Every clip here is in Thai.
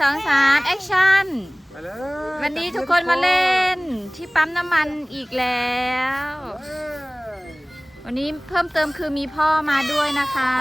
สองสามแอคชั่นไปเลยวันนี้ทุกคนมาเล่นที่ปั๊มน้ำมันอีกแล้วเอ้ยวันนี้เพิ่มเติมคือมีพ่อมาด้วยนะคะ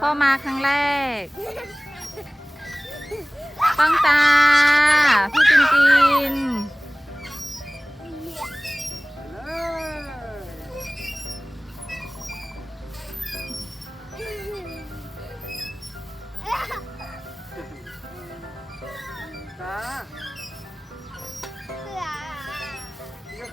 พ่อมาครั้งแรก ปังตา พี่ตินติน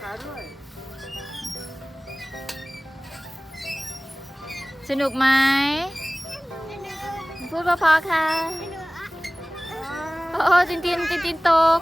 ขาด้วย สนุกไหมพูดพอๆค่ะ โอ้โอ้ตินตินตินตินตก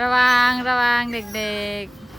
ระวัง ระวังเด็กเ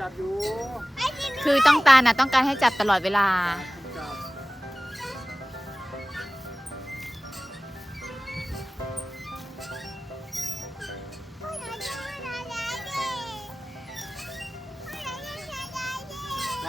จับอยู่ๆคือต้องตาน่ะต้องการให้จับตลอดเวลา จั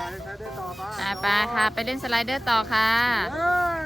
บไปใช้ได้ต่อไปอ่าไปค่ะ ไปเล่นสไลเดอร์ต่อค่ะเอ้ย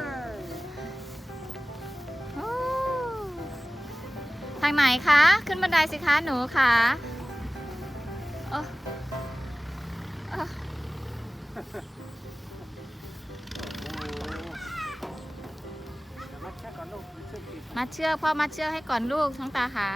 โอ้ทางไหนคะ ขึ้นบันไดสิคะหนูค่ะโอ้ มัดเชือกพ่อมัดเชือกให้ก่อนลูกท้องตาค่ะ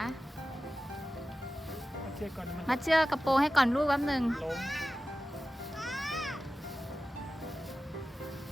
มัดเชือกก่อนมันมัดเชือกกระโปรงให้ก่อนลูกแป๊บหนึ่งล้ม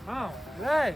อ้าวเลย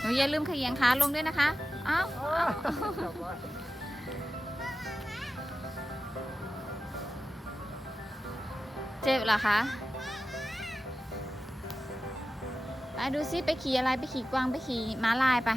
หนูอย่าลืมเขยียงขาลงด้วยนะคะเอ้าวอ้าวจับไว้เจ็บเหรอคะ ไปดูซิไปขี่อะไรไปขี่กวางไปขี่ม้าลายไป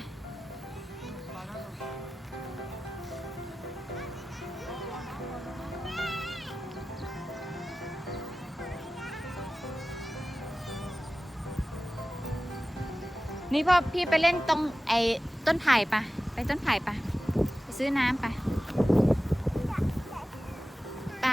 นี่พ่อพี่ไปเล่นตรงไอ้ต้นไผ่ปะไปต้นไผ่ปะไปซื้อน้ำปะไป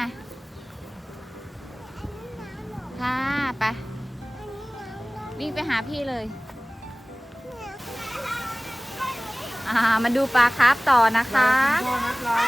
ค่ะไปวิ่ง ไปหาพี่เลย อ่า มาดูปลาคาร์ฟต่อนะคะพ่อนัดลา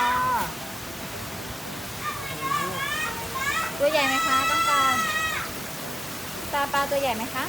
ตัวใหญ่ไหมคะต้องตาตาปลาตัวใหญ่ไหมคะ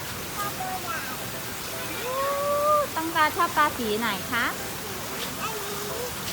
ต้องตาชอบปลาสีไหนคะ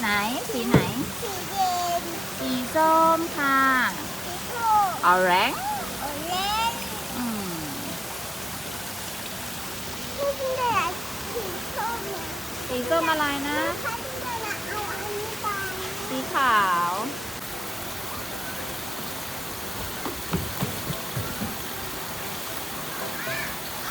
ไหนสีไหน สีส้มค่ะออเรนจ์อืม สีส้มอะไรนะ สีขาว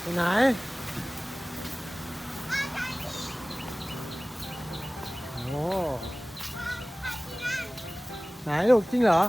ไปไหน โอ้ ไหนลูกจริงเหรอ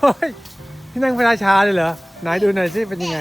เฮ้ยที่นั่งพระราชาเลยเหรอไหนดูหน่อยสิเป็นยังไง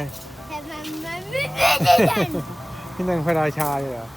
ที่นั่งพระราชาเลยเหรอ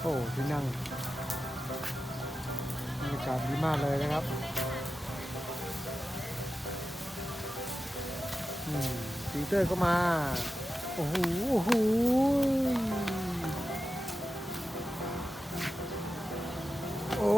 โอ้ที่นั่งบรรยากาศดีมากเลยนะครับอืมปีเตอร์ก็มา โอ้โหโอ้โห อ้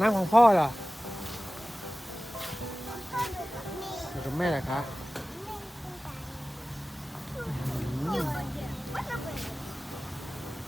น้ำของพ่อเหรออยู่กับแม่เหรอคะอืม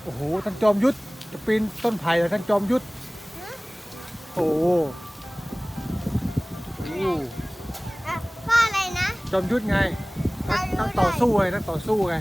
โอ้โหท่านจอมยุทธจะปีนต้นไผ่เหรอท่านจอมยุทธโอ้โหโอ้โหพ่ออะไรนะจอมยุทธไงนักนักต่อสู้ไงนักต่อสู้ไง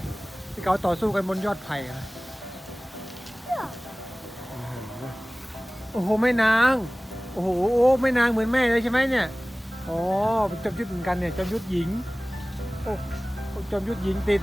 ที่ที่เขาต่อสู้กันบนยอดไผ่อะ โอ้โหแม่นาง โอ้โหโอ้แม่นางเหมือนแม่เลยใช่ไหมเนี่ยอ๋อจอมยุทธเหมือนกันเนี่ยจอมยุทธหญิงโอ้จอมยุทธหญิงติด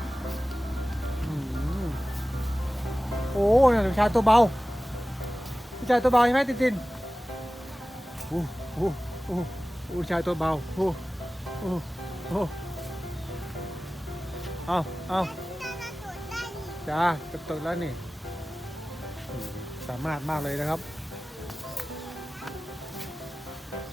โอ้เนี่ยชายตัวเบาผู้ชายตัวเบาใช่ไหมตินตินโอ้โหโอ้โหผู้ชายตัวเบาโอ้โอ้โอ้เอาเอาจ้าจะตกแล้วนี่สามารถมากเลยนะครับ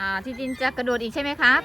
อ่าที่จินจะกระโดดอีกใช่ไหมครับ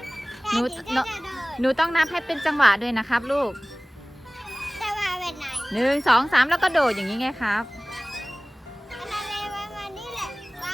หนู หนูหนูต้องนับให้เป็นจังหวะด้วยนะครับ ลูกจะมาเป็นไหนหนึ่งสองสามแล้วก็โดดอย่างนี้ไงครับอะไรไว้มานี่แหละไป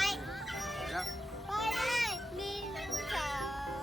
ไปเลยหนึ่งสอ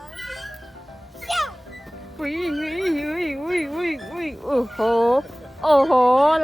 งเชี่ยวอุ้ยอุ้ยอุ้ยอุ้ยอุ้ยอุ้ยโอ้โห โอ้โห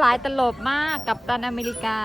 หลายตลบมากกับตันอเมริกา